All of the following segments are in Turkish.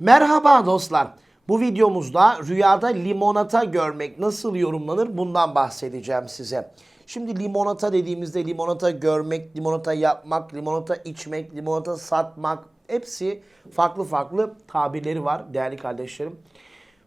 Merhaba dostlar. Bu videomuzda rüyada limonata görmek nasıl yorumlanır bundan bahsedeceğim size. Şimdi limonata dediğimizde limonata görmek, limonata yapmak, limonata içmek, limonata satmak hepsi farklı farklı tabirleri var değerli kardeşlerim.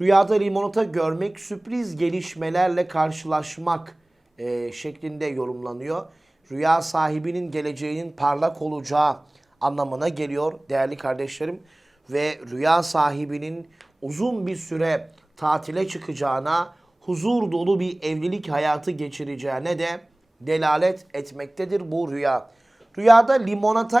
Rüyada limonata görmek sürpriz gelişmelerle karşılaşmak e, şeklinde yorumlanıyor. Rüya sahibinin geleceğinin parlak olacağı anlamına geliyor değerli kardeşlerim. Ve rüya sahibinin uzun bir süre tatile çıkacağına, huzur dolu bir evlilik hayatı geçireceğine de delalet etmektedir bu rüya. Rüyada limonata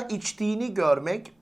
içtiğini görmek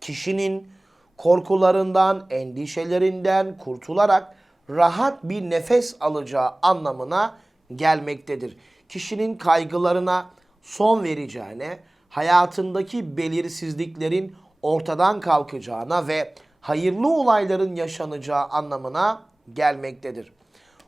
kişinin korkularından, endişelerinden kurtularak rahat bir nefes alacağı anlamına gelmektedir. Kişinin kaygılarına son vereceğine, hayatındaki belirsizliklerin ortadan kalkacağına ve hayırlı olayların yaşanacağı anlamına gelmektedir.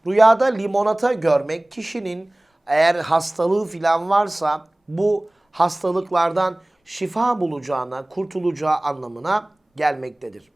Rüyada limonata görmek kişinin eğer hastalığı filan varsa bu hastalıklardan şifa bulacağına, kurtulacağı anlamına gelmektedir.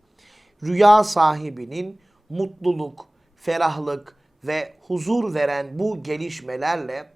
Rüya sahibinin mutluluk, ferahlık ve huzur veren bu gelişmelerle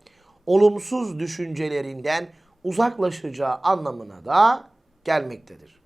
olumsuz düşüncelerinden uzaklaşacağı anlamına da gelmektedir.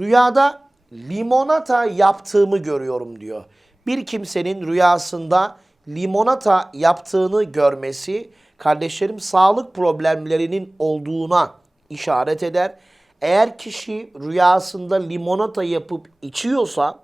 Rüyada limonata yaptığımı görüyorum diyor. Bir kimsenin rüyasında limonata yaptığını görmesi kardeşlerim sağlık problemlerinin olduğuna işaret eder. Eğer kişi rüyasında limonata yapıp içiyorsa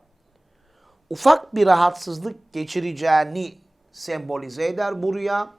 ufak bir rahatsızlık geçireceğini sembolize eder bu rüya.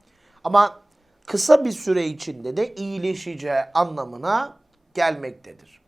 Ama kısa bir süre içinde de iyileşeceği anlamına gelmektedir.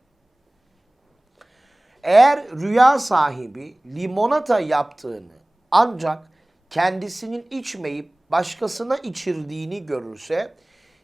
Eğer rüya sahibi limonata yaptığını ancak kendisinin içmeyip başkasına içirdiğini görürse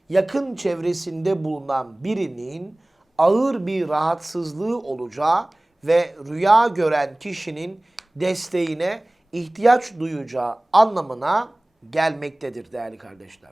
yakın çevresinde bulunan birinin ağır bir rahatsızlığı olacağı ve rüya gören kişinin desteğine ihtiyaç duyacağı anlamına gelmektedir değerli kardeşler.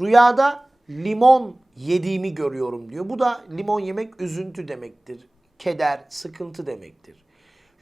Rüyada limon yediğimi görüyorum diyor. Bu da limon yemek üzüntü demektir. Keder, sıkıntı demektir.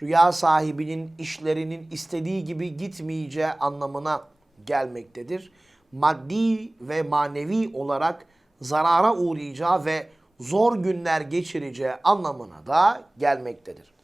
Rüya sahibinin işlerinin istediği gibi gitmeyeceği anlamına gelmektedir. Maddi ve manevi olarak zarara uğrayacağı ve zor günler geçireceği anlamına da gelmektedir.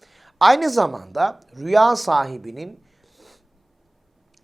Aynı zamanda rüya sahibinin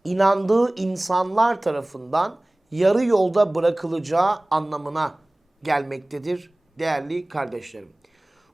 inandığı insanlar tarafından yarı yolda bırakılacağı anlamına gelmektedir değerli kardeşlerim.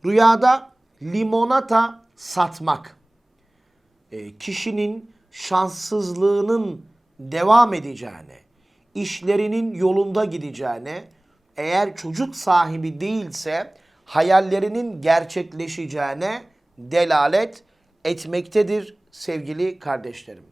Rüyada limonata satmak e, kişinin şanssızlığının devam edeceğine, işlerinin yolunda gideceğine, eğer çocuk sahibi değilse hayallerinin gerçekleşeceğine delalet etmektedir sevgili kardeşlerim.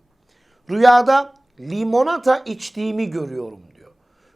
Rüyada limonata içtiğimi görüyorum diyor.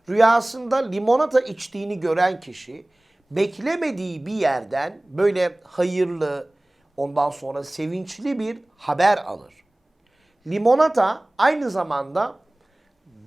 Rüyasında limonata içtiğini gören kişi beklemediği bir yerden böyle hayırlı, ondan sonra sevinçli bir haber alır. Limonata aynı zamanda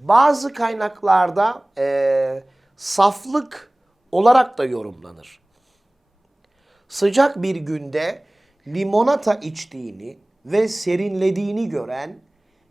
bazı kaynaklarda eee, saflık olarak da yorumlanır. Sıcak bir günde limonata içtiğini ve serinlediğini gören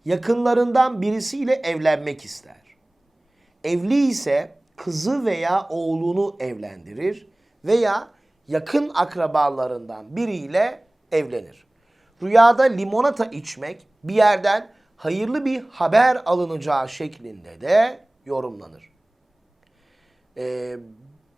yakınlarından birisiyle evlenmek ister. Evli ise kızı veya oğlunu evlendirir veya yakın akrabalarından biriyle evlenir. Rüyada limonata içmek bir yerden hayırlı bir haber alınacağı şeklinde de yorumlanır. Ee,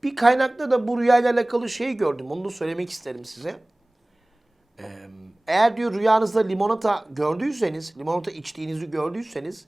bir kaynakta da bu rüyayla alakalı şey gördüm. Onu da söylemek isterim size. Ee, eğer diyor rüyanızda limonata gördüyseniz, limonata içtiğinizi gördüyseniz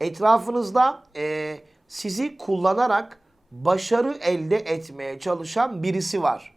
etrafınızda e, sizi kullanarak başarı elde etmeye çalışan birisi var.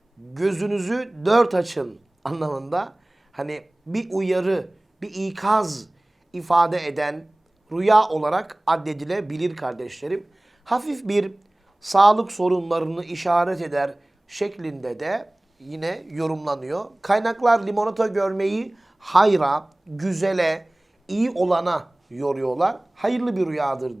Gözünüzü dört açın anlamında. Hani bir uyarı, bir ikaz ifade eden rüya olarak addedilebilir kardeşlerim. Hafif bir sağlık sorunlarını işaret eder şeklinde de yine yorumlanıyor. Kaynaklar limonata görmeyi hayra, güzele, iyi olana yoruyorlar. Hayırlı bir rüyadır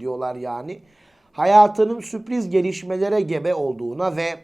diyorlar yani. Hayatının sürpriz gelişmelere gebe olduğuna ve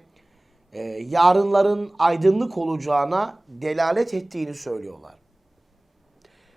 e, yarınların aydınlık olacağına delalet ettiğini söylüyorlar.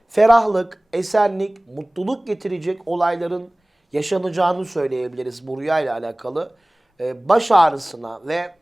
Ferahlık, esenlik, mutluluk getirecek olayların yaşanacağını söyleyebiliriz bu rüya ile alakalı. E, baş ağrısına ve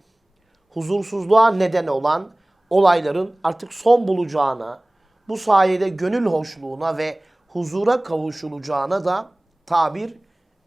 huzursuzluğa neden olan olayların artık son bulacağına, bu sayede gönül hoşluğuna ve huzura kavuşulacağına da tabir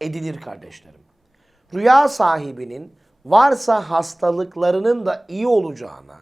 edilir kardeşlerim. Rüya sahibinin varsa hastalıklarının da iyi olacağına,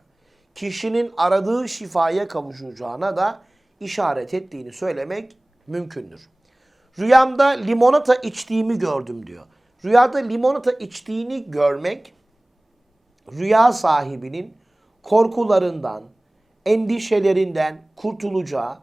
kişinin aradığı şifaya kavuşacağına da işaret ettiğini söylemek mümkündür. Rüyamda limonata içtiğimi gördüm diyor. Rüyada limonata içtiğini görmek rüya sahibinin korkularından, endişelerinden kurtulacağı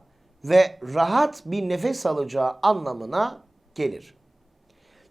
ve rahat bir nefes alacağı anlamına gelir.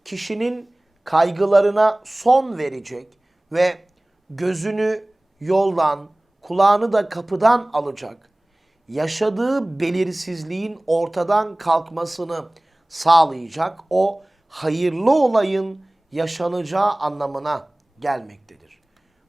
Kişinin kaygılarına son verecek ve gözünü yoldan, kulağını da kapıdan alacak, yaşadığı belirsizliğin ortadan kalkmasını sağlayacak o hayırlı olayın yaşanacağı anlamına gelmektedir.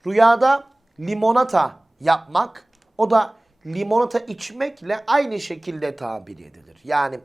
Rüyada limonata yapmak o da limonata içmekle aynı şekilde tabir edilir. Yani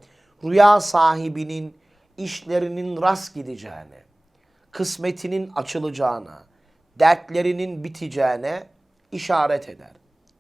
rüya sahibinin işlerinin rast gideceğine, kısmetinin açılacağına, dertlerinin biteceğine işaret eder.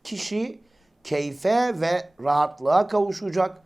Kişi keyfe ve rahatlığa kavuşacak,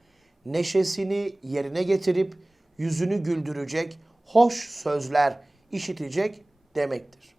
neşesini yerine getirip yüzünü güldürecek, hoş sözler işitecek demektir.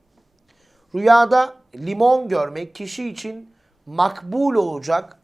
Rüyada limon görmek kişi için makbul olacak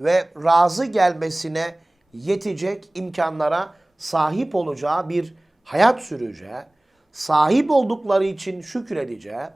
ve razı gelmesine yetecek imkanlara sahip olacağı bir hayat süreceği, sahip oldukları için şükredeceği,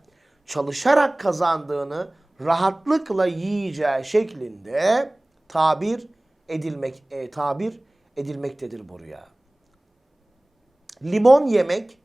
çalışarak kazandığını rahatlıkla yiyeceği şeklinde tabir edilmek e, tabir edilmektedir bu rüya. Limon yemek,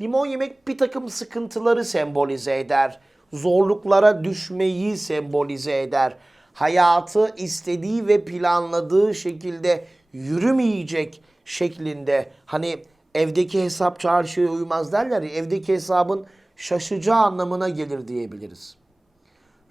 limon yemek bir takım sıkıntıları sembolize eder. Zorluklara düşmeyi sembolize eder. Hayatı istediği ve planladığı şekilde yürümeyecek şeklinde hani evdeki hesap çarşıya uymaz derler ya evdeki hesabın şaşacağı anlamına gelir diyebiliriz.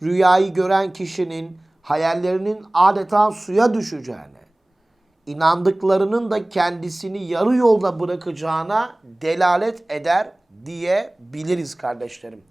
Rüyayı gören kişinin hayallerinin adeta suya düşeceğine, inandıklarının da kendisini yarı yolda bırakacağına delalet eder diyebiliriz kardeşlerim.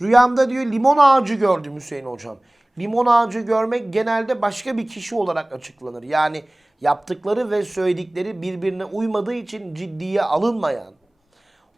Rüyamda diyor limon ağacı gördüm Hüseyin hocam. Limon ağacı görmek genelde başka bir kişi olarak açıklanır. Yani yaptıkları ve söyledikleri birbirine uymadığı için ciddiye alınmayan,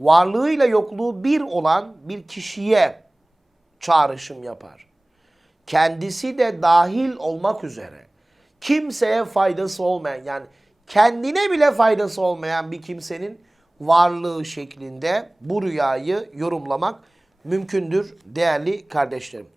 varlığıyla yokluğu bir olan bir kişiye çağrışım yapar. Kendisi de dahil olmak üzere kimseye faydası olmayan yani kendine bile faydası olmayan bir kimsenin varlığı şeklinde bu rüyayı yorumlamak mümkündür değerli kardeşlerim.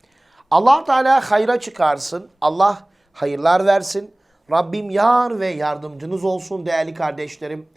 Allah Teala hayra çıkarsın. Allah hayırlar versin. Rabbim yar ve yardımcınız olsun değerli kardeşlerim.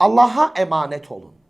Allah'a emanet olun.